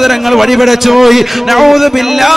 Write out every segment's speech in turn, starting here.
സഹോദരങ്ങൾ വഴിപിടച്ചു പോയി നൗദ് ബില്ലാ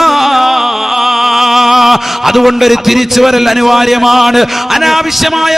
അതുകൊണ്ടൊരു തിരിച്ചുവരൽ അനിവാര്യമാണ്. അനാവശ്യമായ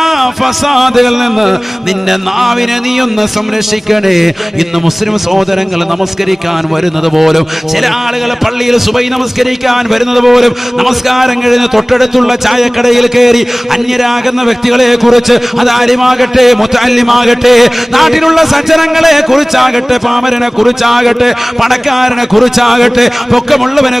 ഫസാദുകളിൽ നിന്ന് നിന്റെ നാവിനെ നീ ഒന്ന് സംരക്ഷിക്കണേ. ഇന്ന് മുസ്ലിം സഹോദരങ്ങൾ നമസ്കരിക്കാൻ വരുന്നത് പോലും ചില ആളുകൾ പള്ളിയിൽ സുബൈ നമസ്കരിക്കാൻ വരുന്നത് പോലും നമസ്കാരം കഴിഞ്ഞ് തൊട്ടടുത്തുള്ള ചായക്കടയിൽ കയറി അന്യരാകുന്ന വ്യക്തികളെ കുറിച്ച് അത് ആലിമാകട്ടെ മുത്താലിമാകട്ടെ നാട്ടിലുള്ള സജ്ജനങ്ങളെ കുറിച്ചാകട്ടെ പാമരനെ കുറിച്ചാകട്ടെ പണക്കാരനെ കുറിച്ചാകട്ടെ പൊക്കമുള്ളവനെ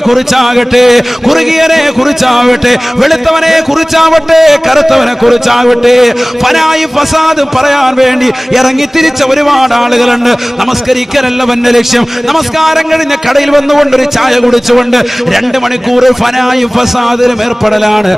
കുറിച്ചാകട്ടെ കുറുകിയനെ കുറിച്ചാവട്ടെ വെളുത്തവനെ കുറിച്ചാവട്ടെ കറുത്തവനെ കുറിച്ചാവട്ടെ. ഫനായി ഫസാദ് പറയാൻ വേണ്ടി ഇറങ്ങി തിരിച്ച ഒരുപാട് ആളുകളുണ്ട്. നമസ്കരിക്കലല്ലവന്റെ ലക്ഷ്യം. നമസ്കാരം കഴിഞ്ഞ കടയിൽ വന്നുകൊണ്ട് ഒരു ചായ കുടിച്ചുകൊണ്ട് രണ്ട് മണിക്കൂർ ഫനായി ഫസാദിലും ഏർപ്പെടലാണ്.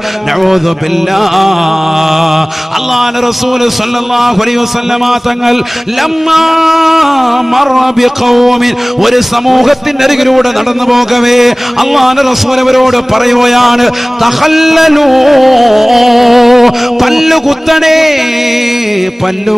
റസൂൽ സല്ലല്ലാഹു അലൈഹി തങ്ങൾ ഒരു സമൂഹത്തിന്റെ അരികിലൂടെ നടന്നു പോകവേ. അള്ളാഹുവിന്റെ റസൂൽ അവരോട് പറയുകയാണ്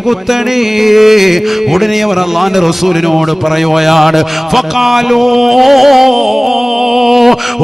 കുത്തണേ ഉടനെ അവർ അള്ളാന്റെ റസൂലിനോട് പറയുകയാണ്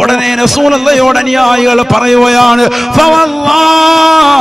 ഉടനെ റസൂലയോട് അനുയായികൾ പറയുകയാണ് ഫവല്ലാഹി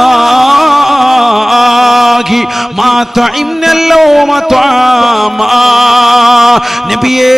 നബിയേ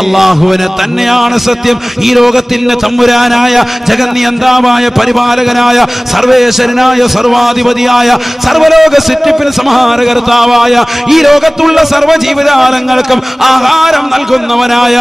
അള്ളാഹുവിനെ തന്നെയാണ് സത്യം. ഈ ലോകത്തിന്റെ തമ്പുരാനായ ജഗന്നിയന്താവായ പരിപാലകനായ സർവേശ്വരനായ സർവാധിപതിയായ സർവലോക സിറ്റിപ്പിന് സമാഹാരകർത്താവായ ഈ ലോകത്തുള്ള സർവ ജീവജാലങ്ങൾക്കും ആഹാരം നൽകുന്നവനായ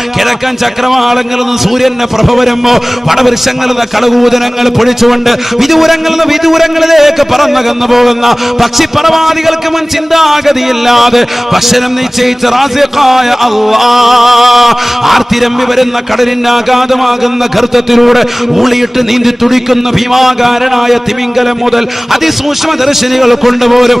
കിഴക്കൻ ചക്രവാളങ്ങളിൽ നിന്ന് സൂര്യന്റെ പ്രഭ വരുമ്പോ വടവൃക്ഷങ്ങളിൽ നിന്ന് കളകൂതനങ്ങൾ പൊഴിച്ചുകൊണ്ട് വിദൂരങ്ങളിൽ നിന്ന് വിദൂരങ്ങളിലേക്ക് പറന്നകന്നു പോകുന്ന പക്ഷിപ്പറവാദികൾക്ക് മുൻ ചിന്താഗതിയില്ലാതെ ഭക്ഷണം നിശ്ചയിച്ച റാസിഖായ അല്ലാഹ് ആർത്തിരമ്പി വരുന്ന കടലിന്റെ ആഘാതമാകുന്ന ഗർത്തത്തിലൂടെ ഊളിയിട്ട് നീന്തി തുടിക്കുന്ന ഭീമാകാരനായ തിമിംഗലം മുതൽ അതിസൂക്ഷ്മ ദർശനികൾ കൊണ്ടുപോലും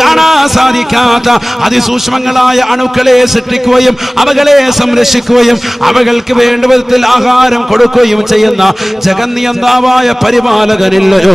കാണാൻ സാധിക്കാത്ത അതിസൂക്ഷ്മങ്ങളായ അണുക്കളെ സൃഷ്ടിക്കുകയും അവകളെ സംരക്ഷിക്കുകയും അവകൾക്ക് വേണ്ട വിധത്തിൽ ആഹാരം കൊടുക്കുകയും ചെയ്യുന്ന ജഗന്നിയന്താവായ പരിപാലകനില്ലയോ?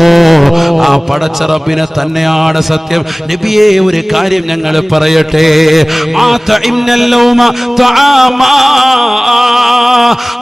ആ പടച്ചറപ്പിനെ തന്നെയാണ് സത്യം. നബിയെ ഒരു കാര്യം ഞങ്ങൾ പറയട്ടെ.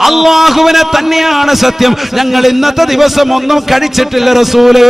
അള്ളാഹുവിനെ തന്നെയാണ് സത്യം. ഞങ്ങൾ ഇന്നത്തെ ദിവസം ഒന്നും കഴിച്ചിട്ടില്ല റസൂലേ.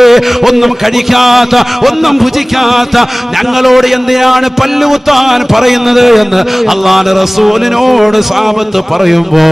ഒന്നും കഴിക്കാത്ത ഒന്നും ഭുജിക്കാത്ത ഞങ്ങളോട് എന്തിനാണ് പല്ലുകുത്താൻ പറയുന്നത് എന്ന് അള്ളാഹ് റസൂലിനോട് സാബത്ത് പറയുമ്പോ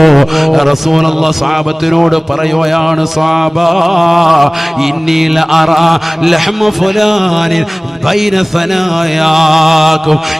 റസൂൽ അള്ളാഹ് സാബത്തിനോട് പറയുകയാണ് സാബ ഇന്നീല അറ ലഹ്മ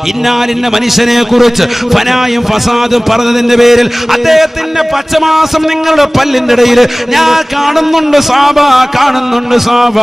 ഇന്നാലിന്ന മനുഷ്യനെ കുറിച്ച് ഫനായും ഫസാദും പറഞ്ഞതിന്റെ പേരിൽ അദ്ദേഹത്തിന്റെ പച്ചമാസം നിങ്ങളുടെ പല്ലിന്റെ ഇടയിൽ ഞാൻ കാണുന്നുണ്ട് സാബ കാണുന്നുണ്ട് സാബ.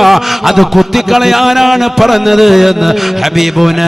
അത് കുത്തിക്കളയാനാണ് പറഞ്ഞത് എന്ന് ഹബീബുന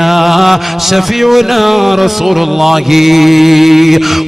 ഷഫിയുന റസൂലുള്ളാഹി.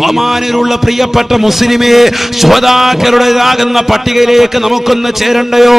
ഒമാനിലുള്ള പ്രിയപ്പെട്ട മുസ്ലിമേ ശ്രോതാക്കളുടേതാകുന്ന പട്ടികയിലേക്ക് നമുക്കൊന്ന് ചേരണ്ടയോ?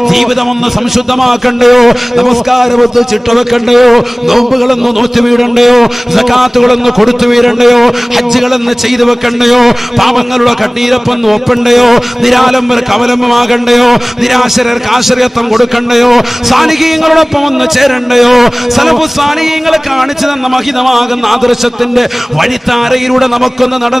ജീവിതമൊന്ന് സംശുദ്ധമാക്കണ്ടയോ? നമസ്കാരമൊത്ത് ചിട്ട വെക്കണ്ടയോ നോമ്പുകളൊന്ന് നോറ്റു വീടണ്ടയോ സകാത്തുകളൊന്ന് കൊടുത്തു വീടണ്ടയോ ഹജ്ജുകളെന്ന് ചെയ്തു വെക്കണ്ടയോ? പാപങ്ങളുടെ കണ്ണീരപ്പൊന്ന് ഒപ്പണ്ടയോ? നിരാലംബർക്ക് അവലംബമാകണ്ടയോ നിരാശരർക്ക് ആശ്രയത്വം കൊടുക്കണ്ടയോ? സാനികീയങ്ങളോടൊപ്പം ഒന്ന് ചേരണ്ടയോ? സലഭു സാനികീയങ്ങളെ കാണിച്ചു തന്ന മഹിതമാകുന്ന ആദർശത്തിന്റെ വഴിത്താരയിലൂടെ നമുക്കൊന്ന് നടന്നു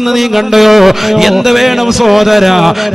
കണ്ടയോ എന്ത് വേണം സോദര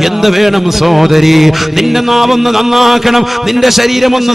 എന്ത് വേണം സോദരി നിന്റെ നാവൊന്ന് നന്നാക്കണം. നിന്റെ ശരീരം ഒന്ന്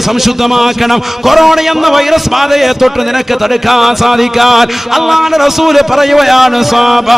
സംശുദ്ധമാക്കണം കൊറോണ എന്ന വൈറസ് ബാധയെ തൊട്ട് നിനക്ക് തടുക്കാൻ സാധിക്കാൻ. അള്ളാഹ് റസൂൽ പറയുകയാണ് സാബ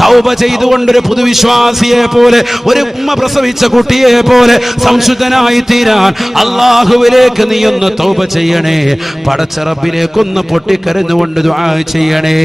തൗബ ചെയ്തുകൊണ്ടൊരു പുതുവിശ്വാസിയെ പോലെ ഒരു ഉമ്മ പ്രസവിച്ച കുട്ടിയെ പോലെ സംശുദ്ധനായി തീരാൻ അള്ളാഹുവിലേക്ക് നീ ഒന്ന് തൗബ ചെയ്യണേ. പടച്ചറബിലേക്കൊന്ന് പൊട്ടിക്കരഞ്ഞുകൊണ്ട് ദുആ ചെയ്യണേ.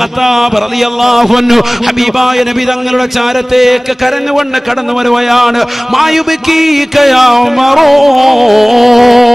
ഖത്താബ് റളിയല്ലാഹു അൻഹു ഹബീബായ നബി തങ്ങളുടെ ചാരത്തേക്ക് കരഞ്ഞുകൊണ്ട് കടന്നു വരുകയാണ്. മായുബിക്കീക യാ ഉമറോ.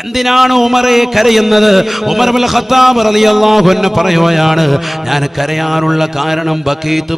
എന്തിനാണ് ഉമറെ കരയുന്നത്? ഉമർ ഖത്താബ് റളിയല്ലാഹു അൻഹു പറയുകയാണ് ഞാൻ കരയാനുള്ള കാരണം ബഖീതു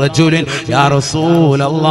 റജുലിൻ. യാ റസൂലല്ലാഹ്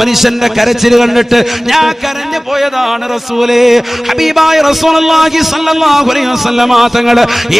മനുഷ്യന്റെ കരച്ചിൽ കണ്ടിട്ട് ഞാൻ കരഞ്ഞു പോയതാണ് റസൂലേ. ഹബീബായ റസൂലുള്ളാഹി അലൈഹി വസല്ലമ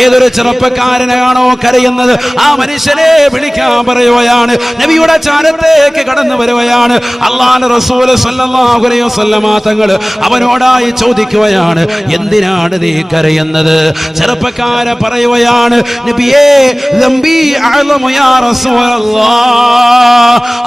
ഏതൊരു ചെറുപ്പക്കാരനാണോ കരയുന്നത്? ആ മനുഷ്യനെ വിളിക്കാൻ പറയുകയാണ് നബിയുടെ ചാരത്തേക്ക് കടന്നു വരുകയാണ്. അള്ളാൻ റസൂൽ സ്വല്ലല്ലാഹു അലൈഹി വസല്ലമ തങ്ങൾ അവനോടായി ചോദിക്കുകയാണ് എന്തിനാണ് നീ കരയുന്നത്? ചെറുപ്പക്കാര പറയുകയാണ് നബിയേ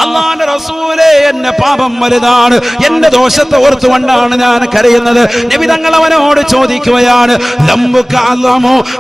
അല്ലാഹുവിന്റെ റസൂലേ എന്റെ പാപം വലുതാണ് എന്റെ ദോഷത്തെ ഓർത്തുകൊണ്ടാണ് ഞാൻ കരയുന്നത്. നബി തങ്ങൾ അവനോട് ചോദിക്കുകയാണ്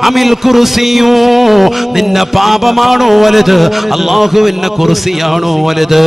അമിൽ കുർസിയോ? നിന്നെ പാപമാണോ വലുത്? അള്ളാഹുവിന്റെ കുറിസിയാണോ വലുത്?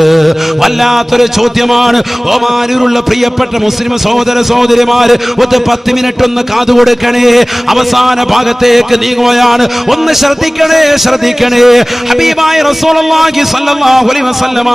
വല്ലാത്തൊരു ചോദ്യമാണ്. ഓമാനൂരുള്ള പ്രിയപ്പെട്ട മുസ്ലിം സഹോദര സഹോദരിമാര് ഒന്ന് പത്ത് മിനിറ്റ് ഒന്ന് കാതു കൊടുക്കണേ. അവസാന ഭാഗത്തേക്ക് നീങ്ങുകയാണ്. ഒന്ന് ശ്രദ്ധിക്കണേ ശ്രദ്ധിക്കണേ. ഹബീബായ റസൂലുള്ളാഹി വസല്ലമ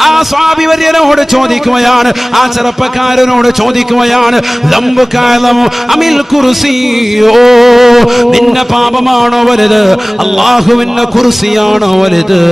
ആ സ്വാഭിവര്യനോട് ചോദിക്കുകയാണ്. ആ ചെറുപ്പക്കാരനോട് ചോദിക്കുകയാണ്. അമിൽ കുർസിയോ? നിന്റെ പാപമാണോ വലുത്? അള്ളാഹുവിന്റെ കുർസിയാണോ വലുത്?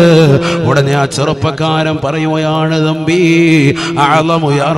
ഉടനെ ആ ചെറുപ്പക്കാരൻ പറയുകയാണ് തമ്പി അഅലമു യാ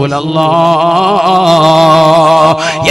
റസൂലല്ലാ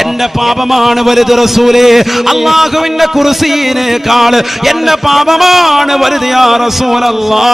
എന്റെ പാപമാണ് വലുത് റസൂലേ. അള്ളാഹുവിന്റെ കുർസീനേക്കാൾ എന്റെ പാപമാണ് വലുത് യാ റസൂലല്ലാ.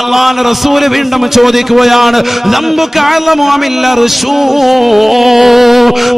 അള്ളാഹ് റസൂൽ വീണ്ടും ചോദിക്കുകയാണ്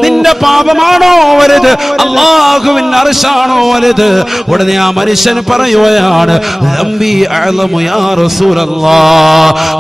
നിന്റെ പാപമാണോ വലുത്? അള്ളാഹുവിൻ അർശാണോ വലുത്? ഉടനെ ആ മനുഷ്യൻ പറയുകയാണ്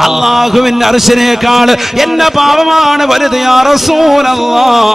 അള്ളാഹുവിൻ അർശിനേക്കാൾ എന്റെ പാപമാണ് വലുത് യാ റസൂലല്ലാഹ് നബി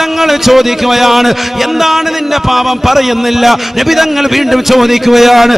തങ്ങൾ ചോദിക്കുകയാണ് എന്താണ് നിന്റെ പാപം? പറയുന്നില്ല. നബി തങ്ങൾ വീണ്ടും ചോദിക്കുകയാണ്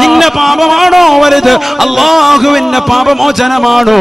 നിന്റെ പാപമാണോ വലുത്? അള്ളാഹുവിന്റെ പാപമോചനമാണോ.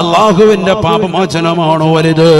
അള്ളാഹുവിന്റെ പാപമോചനമാണോ വലുത്?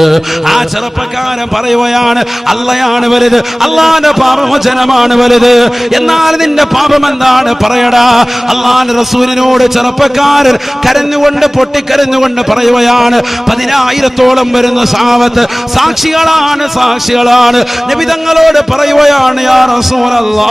ആ ചെറുപ്പക്കാരൻ പറയുകയാണ് അള്ളയാണ് വലുത്. അള്ളാന്റെ പാപമോചനമാണ് വലുത്. എന്നാൽ നിന്റെ പാപം എന്താണ് പറയടാ. അള്ളാന്റെ റസൂലിനോട് ചെറുപ്പക്കാരൻ കരഞ്ഞുകൊണ്ട് പൊട്ടിക്കരഞ്ഞുകൊണ്ട് പറയുകയാണ് പതിനായിരത്തോളം വരുന്ന സാവത്ത് സാക്ഷികളാണ് സാക്ഷികളാണ്. നബിതങ്ങളോട് പറയുകയാണ് യാ റസൂലല്ലാ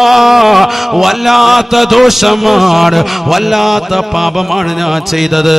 വല്ലാത്ത ദോഷമാണ് വല്ലാത്ത പാപമാണ് ഞാൻ ചെയ്തത്.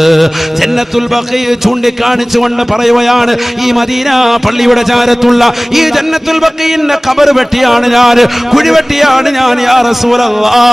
ജന്നത്തുൽ ബഖിയ ചൂണ്ടിക്കാണിച്ചുകൊണ്ട് പറയുകയാണ് ഈ മദീന പള്ളിയുടെ ചാരത്തുള്ള ഈ ജന്നത്തുൽ ബക്കയിന്റെ കബർ വെട്ടിയാണ് ഞാൻ കുഴി വെട്ടിയാണ് ഞാൻ യാ റസൂലല്ലാ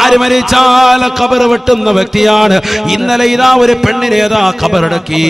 ആര് മരിച്ചാൽ ഖബർ വെട്ടുന്ന വ്യക്തിയാണ്. ഇന്നലെ ഇതാ ഒരു പെണ്ണിനെ ഏതാ ഖബറടക്കി.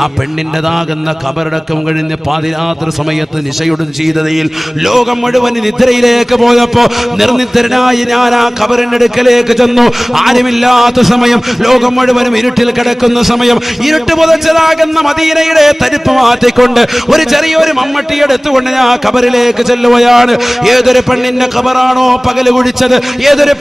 ആ പെണ്ണിന്റെതാകുന്ന ഖബറടക്കം കഴിഞ്ഞ് പാതിരാത്രി സമയത്ത് നിശയുടെ ചെയ്തതയിൽ ലോകം മുഴുവൻ നിദ്രയിലേക്ക് പോയപ്പോ നിർനിദ്രനായി ഞാൻ ആ കബറിനടുക്കലേക്ക് അടുക്കലേക്ക് ചെന്നു. ആരുമില്ലാത്ത സമയം ലോകം മുഴുവനും ഇരുട്ടിൽ കിടക്കുന്ന സമയം ഇരുട്ട് പുതച്ചതാകുന്ന മദീനയുടെ തരിപ്പ് മാറ്റിക്കൊണ്ട് ഒരു ചെറിയൊരു മമ്മട്ടിയെടുത്തുകൊണ്ട് ഞാൻ ഖബറിലേക്ക് ചെല്ലുകയാണ്. ഏതൊരു പെണ്ണിന്റെ ഖബറാണോ പകൽ കുഴിച്ചത്? ഏതൊരു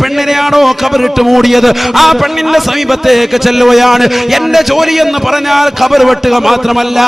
പെണ്ണിനെയാണോ ഖബറിട്ട് മൂടിയത്? ആ പെണ്ണിന്റെ സമീപത്തേക്ക് ചെല്ലുകയാണ്. എന്റെ ജോലി എന്ന് പറഞ്ഞാൽ കബർ വെട്ടുക മാത്രമല്ല.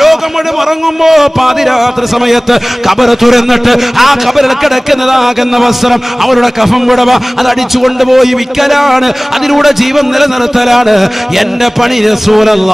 ലോകം മുഴുവൻ ഉറങ്ങുമ്പോ പാതിരാത്രി സമയത്ത് കബർ തുറന്നിട്ട് ആ കബറിൽ കിടക്കുന്നതാകുന്ന വസ്ത്രം അവരുടെ കഫം കുടവ അത് അടിച്ചു കൊണ്ടുപോയി വിൽക്കലാണ് അതിലൂടെ ജീവൻ നിലനിർത്തലാണ്. എന്റെ പണി രസൂലല്ല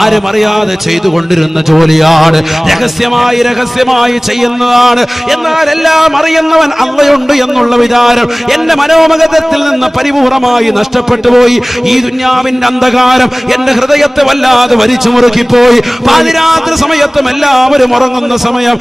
ആരും അറിയാതെ ചെയ്തു കൊണ്ടിരുന്ന ജോലിയാണ്. രഹസ്യമായി രഹസ്യമായി ചെയ്യുന്നതാണ്. എന്നാൽ എല്ലാം അറിയുന്നവൻ അള്ളയുണ്ട് എന്നുള്ള വിചാരം എന്റെ മനോമഗതത്തിൽ നിന്ന് പരിപൂർണമായി നഷ്ടപ്പെട്ടു പോയി. ഈ ദുന്യാവിന്റെ അന്ധകാരം എന്റെ ഹൃദയത്തെ വല്ലാതെ വലിച്ചു മുറുക്കിപ്പോയി. പാതിരാത്രി സമയത്തും എല്ലാവരും ഉറങ്ങുന്ന സമയം.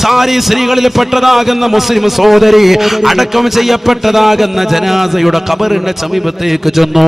സാരി സ്ത്രീകളിൽ പെട്ടതാകുന്ന മുസ്ലിം സോദരി അടക്കം ചെയ്യപ്പെട്ടതാകുന്ന ജനാസയുടെ ഖബറിന്റെ സമീപത്തേക്ക് ചെന്നു.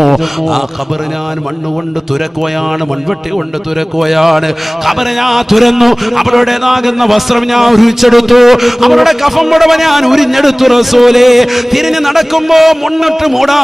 ആ ഖബർ ഞാൻ മണ്ണുകൊണ്ട് തുരക്കുകയാണ് മൺവെട്ടി കൊണ്ട് തുരക്കുകയാണ്. ഖബർ ഞാൻ തുരന്നു. അവളുടേതാകുന്ന വസ്ത്രം ഞാൻ ഉരിച്ചെടുത്തു. അവളുടെ കഫം മുടവ ഞാൻ ഉരിഞ്ഞെടുത്തു റസൂലേ. തിരിഞ്ഞു നടക്കുമ്പോ മുന്നിട്ട് മൂടാ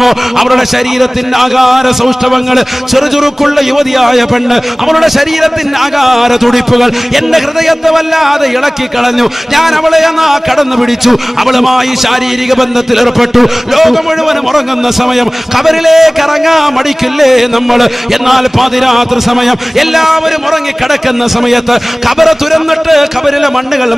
പോകുമ്പോ അവരുടെ ശരീരത്തിന്റെ ആകാര സൗഷ്ഠവങ്ങൾ ചെറുചുറുക്കുള്ള യുവതിയായ പെണ്ണ് അവളുടെ ശരീരത്തിന്റെ ആകാര തുടിപ്പുകൾ എന്റെ ഹൃദയത്തെ വല്ലാതെ ഇളക്കി കളഞ്ഞു ഞാൻ അവളെ എന്നാ കടന്നു പിടിച്ചു. അവളുമായി ശാരീരിക ബന്ധത്തിൽ ഏർപ്പെട്ടു. ലോകം മുഴുവനും ഉറങ്ങുന്ന സമയം കബറിലേക്ക് ഇറങ്ങാൻ മടിക്കില്ലേ നമ്മൾ? എന്നാൽ പാതിരാത്രി സമയം എല്ലാവരും ഉറങ്ങി കിടക്കുന്ന സമയത്ത് കബറ തുരന്നിട്ട് കബറിലെ മണ്ണുകൾ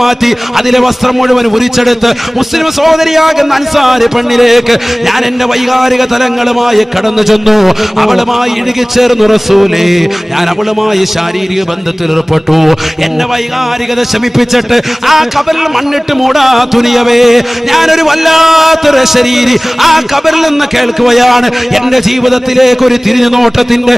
മാറ്റി അതിലെ വസ്ത്രം മുഴുവൻ ഉരിച്ചെടുത്ത് മുസ്ലിം സഹോദരിയാകുന്ന അൻസാരി പെണ്ണിലേക്ക് ഞാൻ എന്റെ വൈകാരിക തലങ്ങളുമായി കടന്നു ചെന്നു. അവളുമായി ഇഴുകിച്ചേർന്നു റസൂലേ ഞാൻ അവളുമായി ശാരീരിക ബന്ധത്തിൽ ഏർപ്പെട്ടു എന്നെ വൈകാരികത ശമിപ്പിച്ചിട്ട് ആ കബറിൽ മണ്ണിട്ട് മൂടാ തുനിയവേ. ഞാനൊരു വല്ലാത്തൊരു ശരീരി. ആ കബറിൽ നിന്ന് കേൾക്കുകയാണ്. എന്റെ ജീവിതത്തിലേക്ക് ഒരു തിരിഞ്ഞു നോട്ടത്തിന്റെ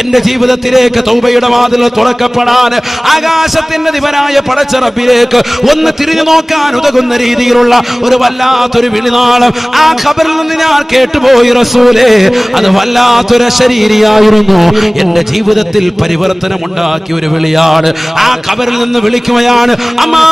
എന്റെ ജീവിതത്തിലേക്ക് തൗബയുടെ വാതിൽ തുറക്കപ്പെടാൻ ആകാശത്തിന്റെ ദിവനായ പടച്ചറപ്പിലേക്ക് ഒന്ന് തിരിഞ്ഞു നോക്കാൻ ഉതകുന്ന രീതിയിലുള്ള ഒരു വല്ലാത്തൊരു വിളിനാളം ആ ഖബറിൽ നിന്ന് ഞാൻ കേട്ടുപോയി. റസൂലേ അത് വല്ലാത്തൊരു ശരീരിയായിരുന്നു. എന്റെ ജീവിതത്തിൽ പരിവർത്തനം ഉണ്ടാക്കിയ ഒരു വിളിയാണ്. ആ ഖബറിൽ നിന്ന് വിളിക്കുകയാണ് അമ്മാ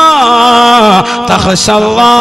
തഹശല്ലാ.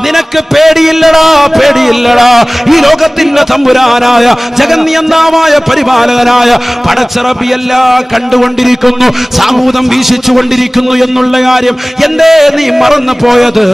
നിനക്ക് പേടിയില്ലടാ പേടിയില്ലടാ. ഈ ലോകത്തിന്റെ തമ്പുരാനായ ജഗന്യന്താവായ പരിപാലകനായ പടച്ചറബിയെല്ലാം കണ്ടുകൊണ്ടിരിക്കുന്നു സാമൂതം വീശിച്ചുകൊണ്ടിരിക്കുന്നു എന്നുള്ള കാര്യം. എന്തേ നീ മറന്നു പോയത്.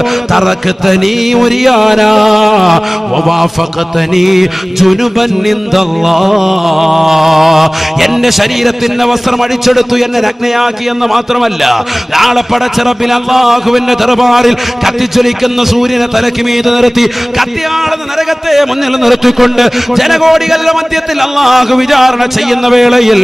എന്റെ ശരീരത്തിന്റെ വസ്ത്രം അടിച്ചെടുത്തു എന്നെ നഗ്നയാക്കി എന്ന് മാത്രമല്ല നാളെ പടച്ചിറപ്പിൽ അള്ളാഹുവിന്റെ ദർബാറിൽ കത്തിച്ചൊലിക്കുന്ന സൂര്യനെ തലയ്ക്ക് മീത് നിർത്തി കത്തിയാളുന്ന നരകത്തെ മുന്നിൽ നിർത്തിക്കൊണ്ട് ജനകോടികളുടെ മധ്യത്തിൽ അള്ളാഹു വിചാരണ ചെയ്യുന്ന വേളയിൽ.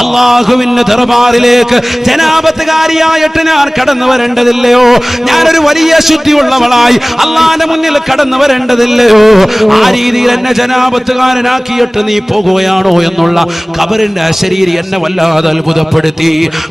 അള്ളാഹുവിന്റെ ദർബാറിലേക്ക് ജനാപത്തുകാരിയായിട്ട് ഞാൻ കടന്നു വരേണ്ടതില്ലയോ? ഞാനൊരു വലിയ ശുദ്ധിയുള്ളവളായി അള്ളാന്റെ മുന്നിൽ കടന്നു വരേണ്ടതില്ലയോ? ആ രീതിയിൽ എന്നെ ജനാപത്തുകാരനാക്കിയിട്ട് നീ പോകുകയാണോ എന്നുള്ള കബറിന്റെ ശരീരം എന്നെ വല്ലാതെ അത്ഭുതപ്പെടുത്തി.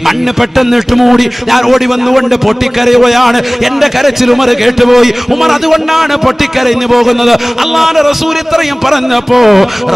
മണ്ണ് പെട്ടെന്ന് ഇട്ടുമൂടി ഞാൻ ഓടി വന്നുകൊണ്ട് പൊട്ടിക്കരയുകയാണ്. എന്റെ കരച്ചിൽ ഉമർ കേട്ടുപോയി. ഉമർ അതുകൊണ്ടാണ് പൊട്ടിക്കരഞ്ഞു പോകുന്നത്. അള്ളാന്റെ റസൂൽ ഇത്രയും പറഞ്ഞപ്പോ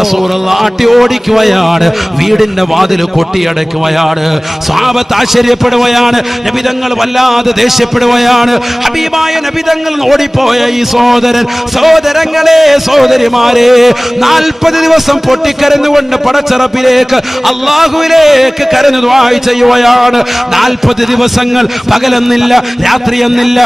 റസൂൽ ആട്ടി ഓടിക്കുകയാണ്. വീടിന്റെ വാതിൽ കൊട്ടിയടക്കുകയാണ് സ്വാപത്ത് ആശ്ചര്യപ്പെടുകയാണ്. നബിതങ്ങൾ വല്ലാതെ ദേഷ്യപ്പെടുകയാണ്. ഹബീബായ നബിതങ്ങൾ ഓടിപ്പോയ ഈ സഹോദരൻ സഹോദരങ്ങളെ സഹോദരിമാരെ നാൽപ്പത് ദിവസം പൊട്ടിക്കരഞ്ഞുകൊണ്ട് പടച്ചറപ്പിലേക്ക് അള്ളാഹുവിലേക്ക് കരഞ്ഞു ചെയ്യുകയാണ്. നാൽപ്പത് ദിവസങ്ങൾ പകലെന്നില്ല രാത്രി എന്നില്ല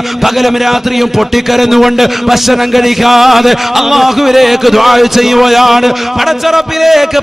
പകലും രാത്രിയും പൊട്ടിക്കരഞ്ഞുകൊണ്ട് ഭക്ഷണം കഴിക്കാതെ അള്ളാഹുവിലേക്ക് ദ്വായ ചെയ്യുകയാണ്. പടച്ചറപ്പിലേക്ക്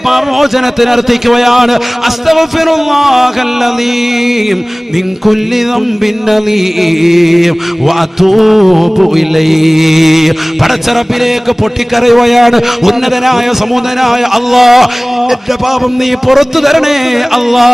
ഇലൈഹി. പടച്ചറപ്പിലേക്ക് പൊട്ടിക്കറിയുകയാണ് ഉന്നതനായ സമുദനായ അള്ളാഹ് എന്റെ പാപം നീ പുറത്തു തരണേ അല്ലാ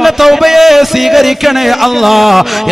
എന്നെ തൗബയെ സ്വീകരിക്കണേ അല്ലാ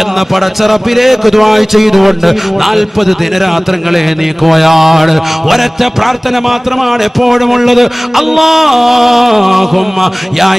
എന്ന പടച്ചറപ്പിലേക്ക് ദ്വായ ചെയ്തുകൊണ്ട് നാൽപ്പത് ദിനരാത്രങ്ങളെ നീക്കുകയാണ്. ഒരൊറ്റ പ്രാർത്ഥന മാത്രമാണ് എപ്പോഴും ഉള്ളത് അല്ലാഹുമ്മ യാ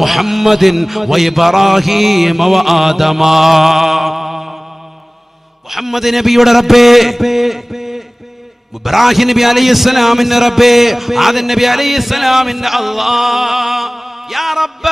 മുഹമ്മദിൻ മുഹമ്മദ് നബിയുടെ റബ്ബേ ഇബ്രാഹിം നബി അലൈഹിസ്സലാമിന്റെ റബ്ബേ ആദം നബി അലൈഹിസ്സലാമിന്റെ അള്ളാ. യാ റബ്ബ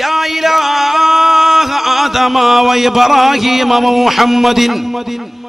യാ ഇലാഹ ആദമ വ ഇബ്രാഹിം മുഹമ്മദിൻ.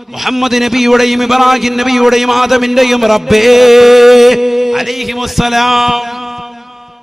മുഹമ്മദ് നബിയുടെയും ഇബ്രാഹിം നബിയുടെയും ആദമിന്റെയും റബ്ബേ. അലൈഹിമുസ്സലാം.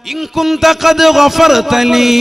إن كنت قد غفرت لي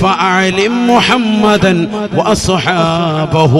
فأعلم محمدا وأصحابه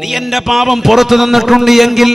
നീ എന്റെ പാപം പുറത്തു നിന്നിട്ടുണ്ട് എങ്കിൽ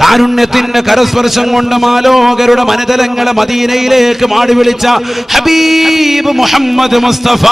കാരുണ്യത്തിന്റെ കരസ്പർശം കൊണ്ട് മാലോകരുടെ മനതലങ്ങളെ മദീനയിലേക്ക് മാടി വിളിച്ച ഹബീബ് മുഹമ്മദ് മുസ്തഫ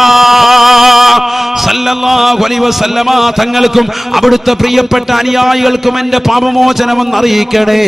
സല്ലല്ലാഹു അലൈഹി വസല്ലമ തങ്ങൾക്കും അവിടുത്തെ പ്രിയപ്പെട്ട അനുയായികൾക്കും എന്റെ പാപമോചനമെന്ന് അറിയിക്കണേ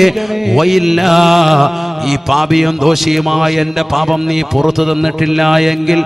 വയില്ല ഈ പാപിയും ദോഷിയുമായ എന്റെ പാപം നീ പുറത്തു തന്നിട്ടില്ല എങ്കിൽ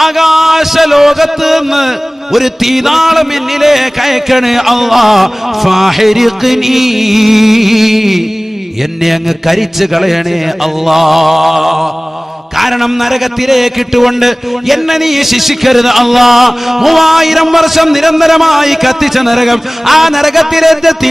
ആകാശലോകത്ത് നിന്ന് ഒരു തീതാളം എന്നിലേക്ക് അയക്കണേ അള്ളാഹിറിഖ് എന്നെ അങ്ങ് കരിച്ചു കളയണേ അല്ലാ. കാരണം നരകത്തിലേക്ക് ഇട്ടുകൊണ്ട് എന്നെ നീ ശിക്ഷിക്കരുത് അല്ലാ. മൂവായിരം വർഷം നിരന്തരമായി കത്തിച്ച നരകം ആ നരകത്തിലെത്തി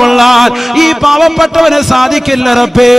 കൊള്ളാൻ ഈ പാവപ്പെട്ടവന് സാധിക്കില്ല റബ്ബേ.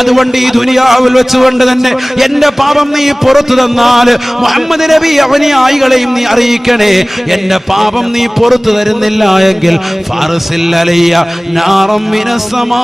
അതുകൊണ്ട് ഈ ദുനിയാവിൽ വെച്ചുകൊണ്ട് തന്നെ എന്റെ പാപം നീ പുറത്തു തന്നാൽ മുഹമ്മദ് നബി അവനിയായികളെയും നീ അറിയിക്കണേ. എന്റെ പാപം നീ പുറത്തു തരുന്നില്ല എങ്കിൽ ഫാറസിൽ അലയ്യ നാറം മിനസ്സമാ.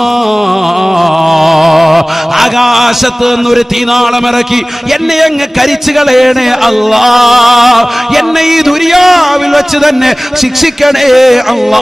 ആകാശത്ത് നിന്നൊരു തീനാളം ഇറക്കി എന്നെ അങ്ങ് കരിച്ചു കളയണേ അല്ലാ. എന്നെ ഈ ദുരിയാവിൽ വെച്ച് തന്നെ ശിക്ഷിക്കണേ അല്ലാ.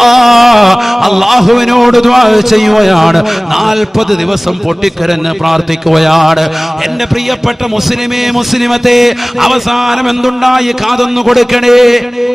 അള്ളാഹുവിനോട് ചെയ്യുകയാണ്. നാൽപ്പത് ദിവസം പൊട്ടിക്കരഞ്ഞ് പ്രാർത്ഥിക്കുകയാണ്. എന്റെ പ്രിയപ്പെട്ട മുസ്ലിമേ മുസ്ലിമത്തെ അവസാനം എന്തുണ്ടായി? കാതൊന്നു കൊടുക്കണേ.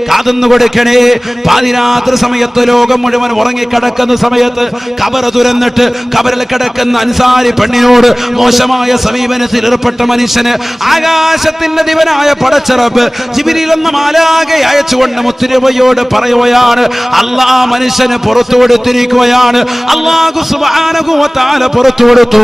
കാതൊന്നു കൊടുക്കണേ. പാതിരാത്രി സമയത്ത് ലോകം മുഴുവൻ ഉറങ്ങിക്കിടക്കുന്ന സമയത്ത് കബറ് തുരന്നിട്ട് കബറിൽ കിടക്കുന്ന അൻസാരി പെണ്ണിനോട് മോശമായ സമീപനത്തിൽ ഏർപ്പെട്ട മനുഷ്യന് ആകാശത്തിന്റെ ദിവനായ പടച്ചിറപ്പ് ജിബിരിൽ എന്ന മാലാകെ അയച്ചുകൊണ്ട് മുത്തുരവയോട് പറയുകയാണ് അള്ളാ മനുഷ്യന് പുറത്തു കൊടുത്തിരിക്കുകയാണ്. അള്ളാഹു സുബാനകുവത്താല പുറത്തു കൊടുത്തു.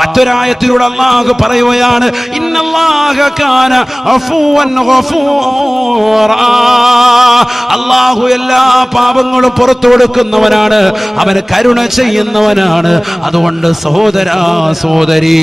മറ്റൊരായത്തിലൂടെ അള്ളാഹു പറയുകയാണ് ഇന്നല്ലാഹ കാന ഗഫൂവൻ ഗഫൂറാ. അള്ളാഹു എല്ലാ പാപങ്ങളും പുറത്തു കൊടുക്കുന്നവനാണ്. അവന് കരുണ ചെയ്യുന്നവനാണ്. അതുകൊണ്ട് സഹോദര സഹോദരി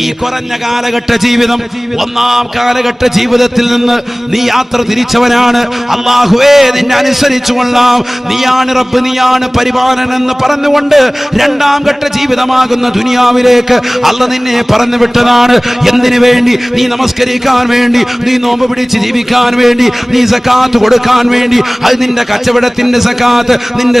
ഈ കുറഞ്ഞ കാലഘട്ട ജീവിതം ഒന്നാം കാലഘട്ട ജീവിതത്തിൽ നിന്ന് നീ യാത്ര തിരിച്ചവനാണ്. അള്ളാഹുവേ നിന്നെ അനുസരിച്ചു കൊള്ളാം. നീയാണ് റബ്ബ് നീയാണ് പരിപാലനം എന്ന് പറഞ്ഞുകൊണ്ട് രണ്ടാം ഘട്ട ജീവിതമാകുന്ന ദുനിയാവിലേക്ക് അല്ല നിന്നെ പറഞ്ഞു വിട്ടതാണ്. എന്തിനു വേണ്ടി? നീ നമസ്കരിക്കാൻ വേണ്ടി നീ നോമ്പ് പിടിച്ച് ജീവിക്കാൻ വേണ്ടി നീ സക്കാത്ത് കൊടുക്കാൻ വേണ്ടി അത് നിന്റെ കച്ചവടത്തിന്റെ സക്കാത്ത് നിന്റെ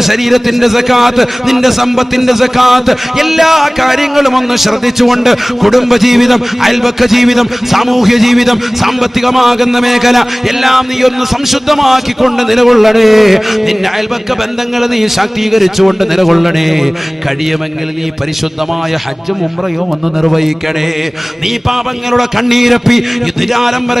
ശരീരത്തിന്റെ സക്കാത്ത് നിന്റെ സമ്പത്തിന്റെ സക്കാത്ത്. എല്ലാ കാര്യങ്ങളും ഒന്ന് ശ്രദ്ധിച്ചുകൊണ്ട് കുടുംബ ജീവിതം അയൽവക്ക ജീവിതം സാമൂഹ്യ ജീവിതം സാമ്പത്തികമാകുന്ന മേഖല എല്ലാം നീ ഒന്ന് സംശുദ്ധമാക്കിക്കൊണ്ട് നിലകൊള്ളണേ. നിന്റെ അയൽവക്ക ബന്ധങ്ങൾ നീ ശാക്തീകരിച്ചുകൊണ്ട് നിലകൊള്ളണേ. കഴിയുമെങ്കിൽ നീ പരിശുദ്ധമായ ഹജ്ജും ഉമ്രയോ ഒന്ന് നിർവഹിക്കണേ. നീ പാപങ്ങളുടെ കണ്ണീരപ്പി ദുരാലംബര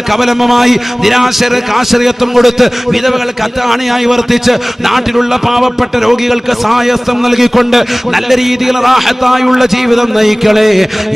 കവലമമായി നിരാശർക്ക് ആശ്രയത്വം കൊടുത്ത് വിധവകൾക്ക് അത്താണിയായി വർത്തിച്ച് നാട്ടിലുള്ള പാവപ്പെട്ട രോഗികൾക്ക് സായസം നൽകിക്കൊണ്ട് നല്ല രീതിയിൽ റാഹത്തായുള്ള ജീവിതം നയിക്കണേ.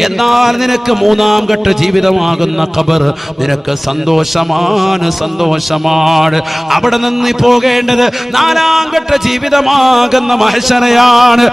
എന്നാൽ നിനക്ക് മൂന്നാം ഘട്ട ജീവിതമാകുന്ന ഖബർ നിനക്ക് സന്തോഷമാണ് സന്തോഷമാണ്. അവിടെ നിന്ന് പോകേണ്ടത് നാലാം ഘട്ട ജീവിതമാകുന്ന മഹശരയാണ്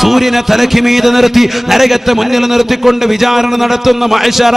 സൂര്യനെ തലയ്ക്ക് മീതെ നിർത്തി നരകത്തെ മുന്നിൽ നിർത്തിക്കൊണ്ട് വിചാരണ നടത്തുന്ന മഹശറ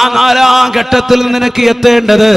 ആ നാലാം ഘട്ടത്തിൽ നിനക്ക് എത്തേണ്ടത്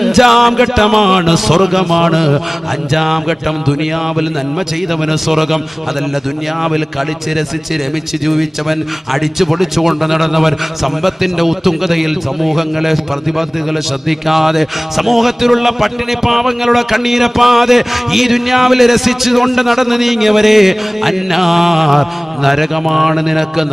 അഞ്ചാം ഘട്ടമാണ് സ്വർഗമാണ്. അഞ്ചാം ഘട്ടം ദുനിയാവിൽ നന്മ ചെയ്തവന് സ്വർഗം. അതല്ല ദുനിയാവിൽ കളിച്ച് രസിച്ച് രമിച്ച് ജീവിച്ചവൻ അടിച്ചു പൊടിച്ചുകൊണ്ട് നടന്നവൻ സമ്പത്തിന്റെ ഉത്തുങ്കതയിൽ സമൂഹങ്ങളെ പ്രതിബദ്ധതകളെ ശ്രദ്ധിക്കാതെ സമൂഹത്തിലുള്ള പട്ടിണി പാവങ്ങളുടെ കണ്ണീരപ്പാതെ ഈ ദുന്യാവിൽ രസിച്ചുകൊണ്ട് നടന്നു നീങ്ങിയവരെ അന്നാർ നരകമാണ് നിനക്ക്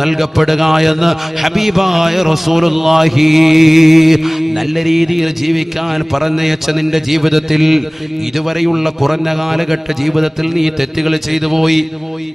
നൽകപ്പെടുക എന്ന് ഹബീബായ റസൂലുള്ളാഹി. നല്ല രീതിയിൽ ജീവിക്കാൻ പറഞ്ഞയച്ച നിന്റെ ജീവിതത്തിൽ ഇതുവരെയുള്ള കുറഞ്ഞ കാലഘട്ട ജീവിതത്തിൽ നീ തെറ്റുകൾ ചെയ്തു പോയി.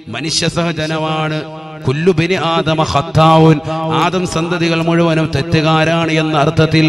മനുഷ്യ സഹജനമാണ്. കുല്ലുബിനി ആദമ ഹത്താവുൻ ആദം സന്തതികൾ മുഴുവനും തെറ്റുകാരാണ് എന്ന അർത്ഥത്തിൽ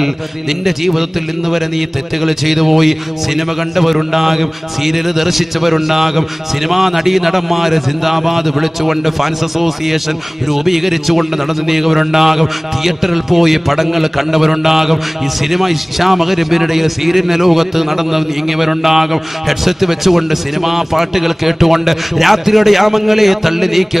നിന്റെ ജീവിതത്തിൽ ഇന്ന് വരെ നീ തെറ്റുകൾ ചെയ്തു പോയി. സിനിമ കണ്ടവരുണ്ടാകും സീരിയൽ ദർശിച്ചവരുണ്ടാകും. സിനിമാ നടീ നടന്മാരെ സിന്ദാബാദ് വിളിച്ചുകൊണ്ട് ഫാൻസ് അസോസിയേഷൻ രൂപീകരിച്ചുകൊണ്ട് നടന്നു നീങ്ങുന്നവരുണ്ടാകും തിയേറ്ററിൽ പോയി പടങ്ങൾ കണ്ടവരുണ്ടാകും. ഈ സിനിമ ഇഷ്ടാമകരമ്പിനിടയിൽ സീരിയൽ ലോകത്ത് നടന്ന് നീങ്ങിയവരുണ്ടാകും. ഹെഡ്സെറ്റ് വെച്ചുകൊണ്ട് സിനിമാ പാട്ടുകൾ കേട്ടുകൊണ്ട് രാത്രിയുടെ യാമങ്ങളെ തള്ളി നീക്കിയ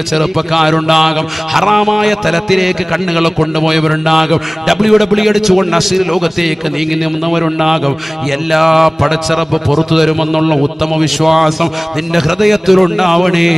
ചെറുപ്പക്കാരുണ്ടാകും ഹറാമായ തലത്തിലേക്ക് കണ്ണുകളെ കൊണ്ടുപോയവരുണ്ടാകും. ഡബ്ല്യു ഡബ്ല്യു അടിച്ചുകൊണ്ട് നസീർ ലോകത്തേക്ക് നീങ്ങി നിന്നവരുണ്ടാകും. എല്ലാ പടച്ചിറപ്പ് പുറത്തു തരുമെന്നുള്ള ഉത്തമ വിശ്വാസം നിന്റെ ഹൃദയത്തിലുണ്ടാവണേ.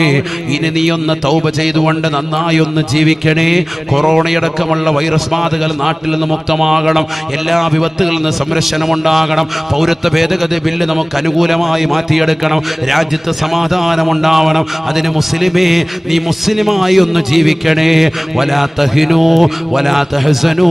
ഇനി നീ ഒന്ന് തൗപ ചെയ്തുകൊണ്ട് നന്നായി ഒന്ന് ജീവിക്കണേ. കൊറോണയടക്കമുള്ള വൈറസ് ബാധകൾ നാട്ടിൽ നിന്ന് മുക്തമാകണം. എല്ലാ വിപത്തുകളിൽ നിന്ന് സംരക്ഷണം ഉണ്ടാകണം പൗരത്വ ഭേദഗതി ബില്ല് നമുക്ക് അനുകൂലമായി മാറ്റിയെടുക്കണം. രാജ്യത്ത് സമാധാനം ഉണ്ടാവണം അതിന് മുസ്ലിമേ നീ മുസ്ലിമായി ഒന്ന് ജീവിക്കണേ. വലാ തഹിനു വലാ തഹസനു.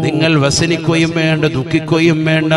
നിങ്ങൾ വസനിക്കുകയും വേണ്ട ദുഃഖിക്കുകയും വേണ്ട.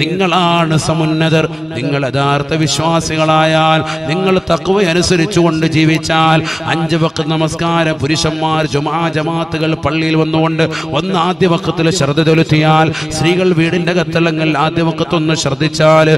നിങ്ങളാണ് സമുന്നതർ. നിങ്ങൾ യഥാർത്ഥ വിശ്വാസികളായാൽ നിങ്ങൾ തക്കവ അനുസരിച്ചുകൊണ്ട് ജീവിച്ചാൽ അഞ്ച് വക്ക് നമസ്കാരം പുരുഷന്മാർ ജുമാ ജമാത്തുകൾ പള്ളിയിൽ വന്നുകൊണ്ട് ഒന്ന് ആദ്യ വക്കത്തിൽ ശ്രദ്ധ ചെലുത്തിയാൽ സ്ത്രീകൾ വീടിന്റെ അകത്തളങ്ങൾ ആദ്യ വക്കത്തൊന്ന് ശ്രദ്ധിച്ചാൽ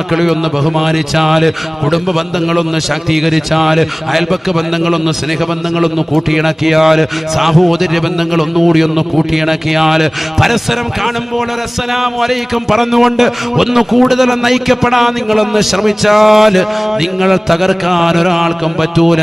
മാതാപിതാക്കളെ ഒന്ന് ബഹുമാനിച്ചാൽ കുടുംബ ബന്ധങ്ങളൊന്ന് ശാക്തീകരിച്ചാൽ അയൽപക്ക ബന്ധങ്ങളൊന്ന് സ്നേഹബന്ധങ്ങളൊന്ന് കൂട്ടിയിണക്കിയാൽ സാഹോദര്യ ബന്ധങ്ങൾ ഒന്നുകൂടി ഒന്ന് കൂട്ടിയിണക്കിയാൽ പരസ്പരം കാണുമ്പോൾ ഒരു പറഞ്ഞുകൊണ്ട് ഒന്ന് കൂടുതൽ നയിക്കപ്പെടാൻ നിങ്ങളൊന്ന് ശ്രമിച്ചാൽ നിങ്ങൾ തകർക്കാൻ ഒരാൾക്കും പറ്റൂല.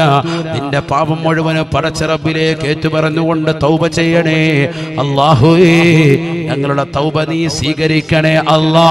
നിന്റെ പാപം മുഴുവൻ പടച്ചിറപ്പിലേക്ക് ഏറ്റുപറഞ്ഞുകൊണ്ട് തൗബ ചെയ്യണേ. അള്ളാഹുവേ ഞങ്ങളുടെ തൗബ നീ സ്വീകരിക്കണേ. അല്ലാ